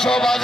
शोभा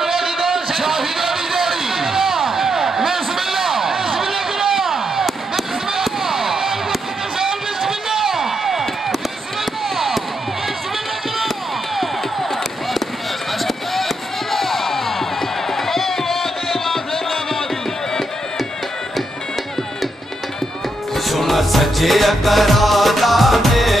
ਸੁਣ ਸੱਚੇ ਅਕਰਾ ਦਾ ਮੇ।